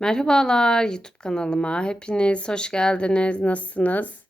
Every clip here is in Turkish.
Merhabalar YouTube kanalıma. Hepiniz hoş geldiniz. Nasılsınız?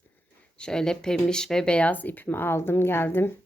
Şöyle pembiş ve beyaz ipimi aldım geldim.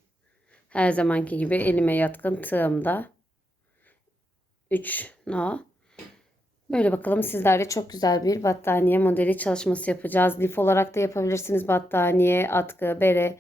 Her zamanki gibi elime yatkın tığımda. 3 no. Böyle bakalım sizlerle çok güzel bir battaniye modeli çalışması yapacağız. Lif olarak da yapabilirsiniz battaniye, atkı, bere.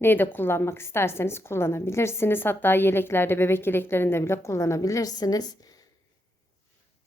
Neyi de kullanmak isterseniz kullanabilirsiniz. Hatta yeleklerde, bebek yeleklerinde bile kullanabilirsiniz.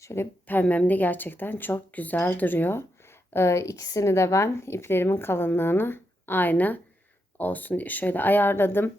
Şöyle pembemli gerçekten çok güzel duruyor. Ee, ikisini de ben iplerimin kalınlığını aynı olsun diye şöyle ayarladım.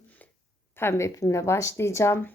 Pembe ipimle başlayacağım.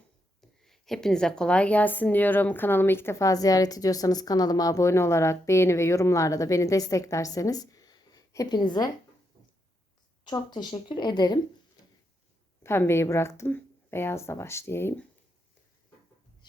Hepinize kolay gelsin diyorum. Kanalımı ilk defa ziyaret ediyorsanız kanalıma abone olarak beğeni ve yorumlarla da beni desteklerseniz hepinize çok teşekkür ederim. Pembeyi bıraktım. Beyazla başlayayım.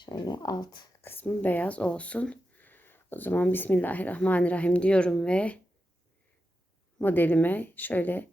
Şöyle alt kısmı beyaz olsun. O zaman Bismillahirrahmanirrahim diyorum ve modelime şöyle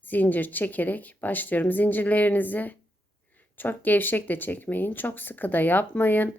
zincir çekerek başlıyorum. Zincirlerinizi çok gevşek de çekmeyin. Çok sıkı da yapmayın.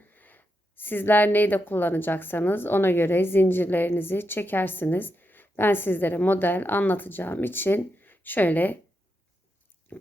Sizler neyi de kullanacaksanız ona göre zincirlerinizi çekersiniz. Ben sizlere model anlatacağım için şöyle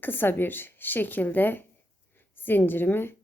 kısa bir şekilde zincirimi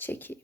çekeyim.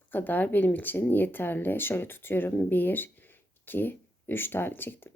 Bu kadar benim için yeterli. Şöyle tutuyorum. 1, 2, 3 tane çektim.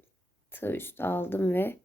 Tığ üstü aldım ve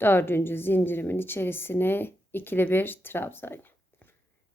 dördüncü zincirimin içerisine ikili bir trabzan.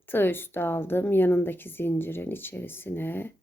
Tığ üstü aldım. Yanındaki zincirin içerisine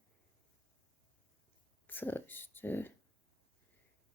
tığ üstü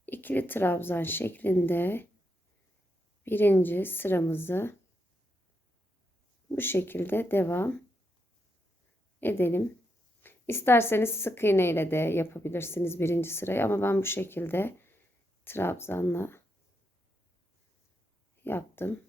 ikili trabzan şeklinde birinci sıramızı bu şekilde devam edelim. İsterseniz sık iğne ile de yapabilirsiniz birinci sırayı ama ben bu şekilde trabzanla yaptım.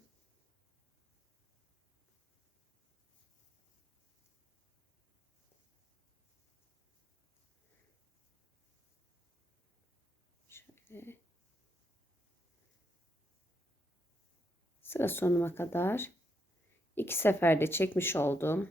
Şöyle. Sıra sonuna kadar iki seferde çekmiş olduğum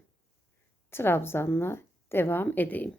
trabzanla devam edeyim.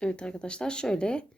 Evet arkadaşlar şöyle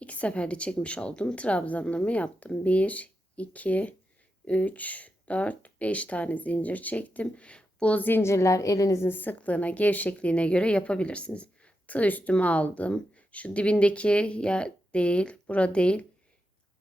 iki seferde çekmiş olduğum trabzanlarımı yaptım. 1 2 3 4 5 tane zincir çektim. Bu zincirler elinizin sıklığına, gevşekliğine göre yapabilirsiniz. Tığ üstüme aldım. Şu dibindeki yer değil, bura değil.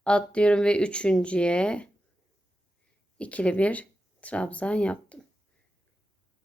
Atlıyorum ve üçüncüye ikili bir trabzan yaptım.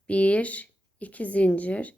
Bir, iki zincir.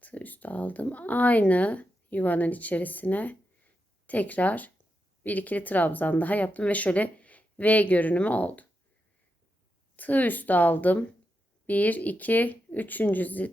Tığ üstü aldım. Aynı yuvanın içerisine tekrar bir ikili trabzan daha yaptım ve şöyle V görünümü oldu. Tığ üstü aldım. Bir, iki, üçüncü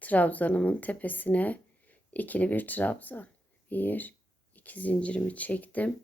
trabzanımın tepesine ikili bir trabzan. Bir, iki zincirimi çektim.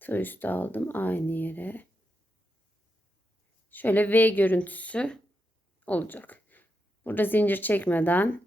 Tığ üstü aldım aynı yere. Şöyle V görüntüsü olacak. Burada zincir çekmeden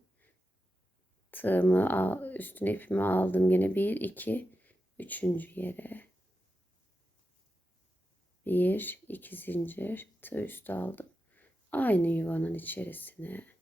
tığımı üstüne ipimi aldım. Yine bir, iki, üçüncü yere. Bir, iki zincir tığ üstü aldım. Aynı yuvanın içerisine.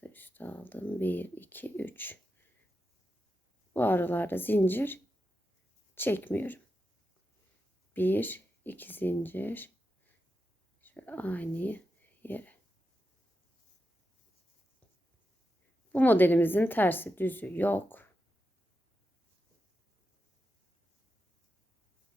Tığ üstü aldım. Bir, iki, üç. Bu aralarda zincir çekmiyorum. Bir, iki zincir. Şöyle aynı yere. Bu modelimizin tersi düzü yok.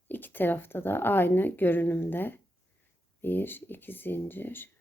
İki tarafta da aynı görünümde. Bir, iki zincir.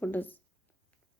Burada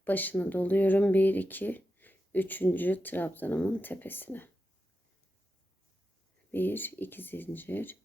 başını doluyorum. Bir, iki, üçüncü trabzanımın tepesine. Bir, iki zincir.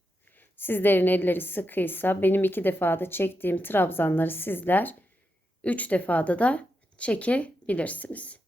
Sizlerin elleri sıkıysa benim iki defada çektiğim trabzanları sizler üç defada da çekebilirsiniz.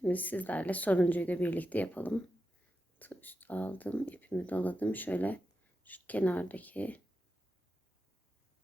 Şimdi sizlerle sonuncuyu da birlikte yapalım. Aldım, ipimi doladım. Şöyle şu kenardaki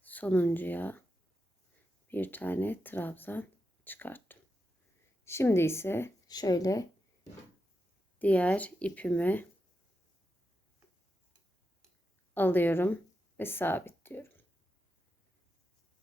sonuncuya bir tane trabzan çıkarttım. Şimdi ise şöyle diğer ipimi alıyorum ve sabitliyorum.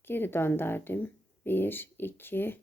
Geri döndürdüm. 1 2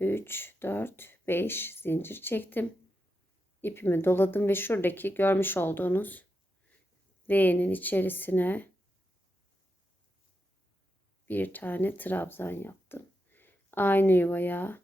3 4 5 zincir çektim. İpimi doladım ve şuradaki görmüş olduğunuz V'nin içerisine bir tane trabzan yaptım. Aynı yuvaya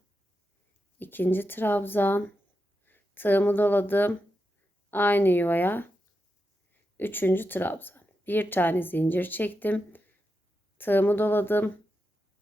ikinci trabzan tığımı doladım. Aynı yuvaya üçüncü trabzan. Bir tane zincir çektim. Tığımı doladım.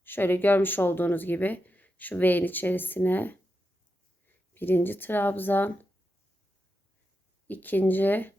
Şöyle görmüş olduğunuz gibi şu V'nin içerisine birinci trabzan, ikinci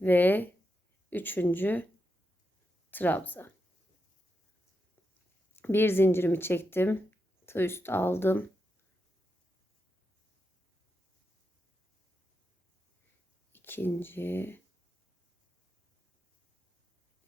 ve üçüncü trabzan. Bir zincirimi çektim. Tığ üst aldım. İkinci,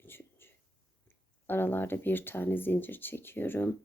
üçüncü. Aralarda bir tane zincir çekiyorum.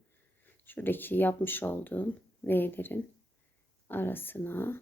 Şuradaki yapmış olduğum V'lerin arasına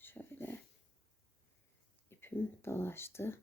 şöyle ipim dolaştı.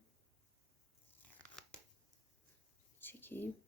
Çekeyim.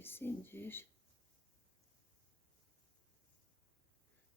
Bir zincir.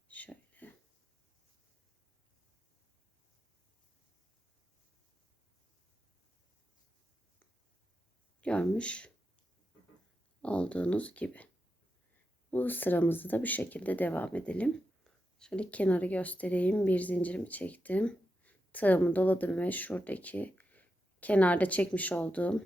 Şöyle. Görmüş olduğunuz gibi. Bu sıramızı da bu şekilde devam edelim. Şöyle kenarı göstereyim. Bir zincirimi çektim. Tığımı doladım ve şuradaki kenarda çekmiş olduğum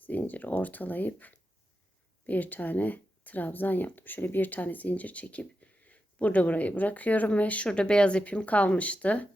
zinciri ortalayıp bir tane trabzan yaptım. Şöyle bir tane zincir çekip burada burayı bırakıyorum ve şurada beyaz ipim kalmıştı.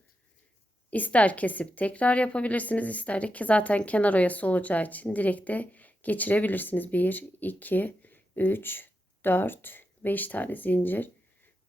İster kesip tekrar yapabilirsiniz. ister de ki zaten kenar oyası olacağı için direkt de geçirebilirsiniz. 1, 2, 3, 4, 5 tane zincir.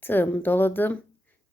Tığımı doladım.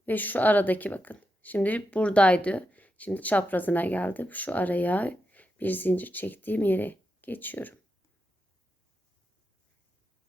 Ve şu aradaki bakın. Şimdi buradaydı. Şimdi çaprazına geldi. Şu araya bir zincir çektiğim yere geçiyorum.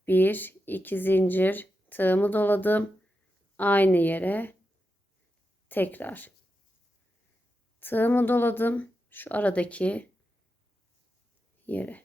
1 2 zincir tığımı doladım. Aynı yere tekrar tığımı doladım. Şu aradaki yere.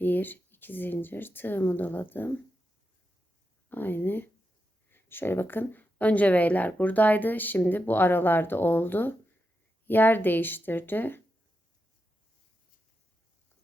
1 2 zincir tığımı doladım. Aynı. Şöyle bakın. Önce V'ler buradaydı. Şimdi bu aralarda oldu. Yer değiştirdi.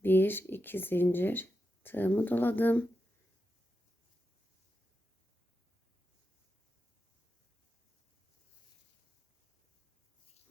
1 2 zincir tığımı doladım.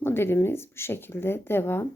Modelimiz bu şekilde devam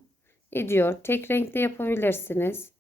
ediyor. Tek renkte yapabilirsiniz.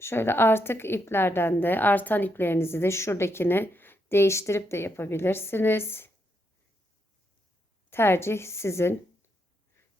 Şöyle artık iplerden de artan iplerinizi de şuradakini değiştirip de yapabilirsiniz. Tercih sizin.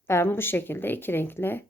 Ben bu şekilde iki renkle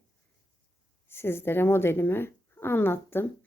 sizlere modelimi anlattım.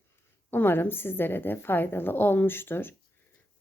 Umarım sizlere de faydalı olmuştur.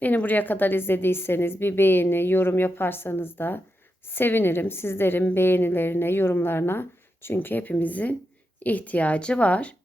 Beni buraya kadar izlediyseniz bir beğeni, yorum yaparsanız da sevinirim. Sizlerin beğenilerine, yorumlarına. Çünkü hepimizin ihtiyacı var.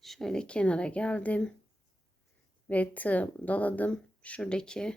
Şöyle kenara geldim. Ve tığım doladım. Şuradaki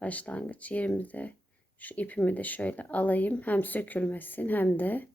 başlangıç yerimize şu ipimi de şöyle alayım. Hem sökülmesin hem de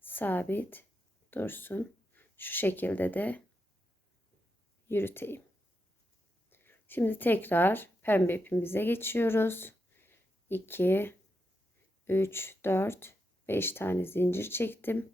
sabit dursun. Şu şekilde de yürüteyim. Şimdi tekrar pembe ipimize geçiyoruz. 2 3 4 5 tane zincir çektim.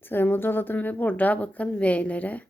Tığımı doladım ve burada bakın V'lere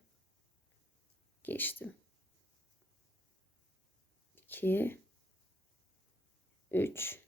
geçtim. 2 3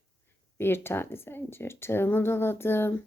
bir tane zincir tığımı doladım.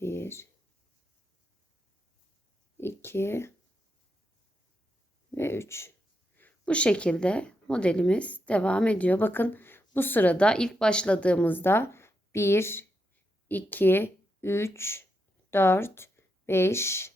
1 2 ve 3. Bu şekilde modelimiz devam ediyor. Bakın bu sırada ilk başladığımızda 1 2 3 4 5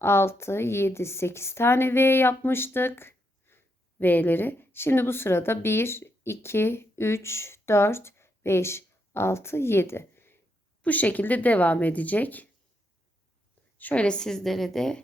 6 7 8 tane V yapmıştık. V'leri. Şimdi bu sırada 1 2 3 4 5 6 7. Bu şekilde devam edecek. Şöyle sizlere de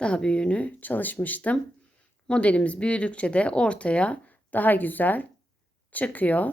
daha büyüğünü çalışmıştım. Modelimiz büyüdükçe de ortaya daha güzel çıkıyor.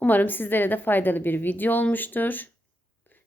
Umarım sizlere de faydalı bir video olmuştur.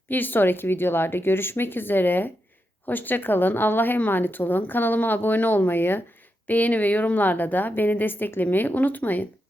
Bir sonraki videolarda görüşmek üzere. Hoşça kalın. Allah'a emanet olun. Kanalıma abone olmayı, beğeni ve yorumlarla da beni desteklemeyi unutmayın.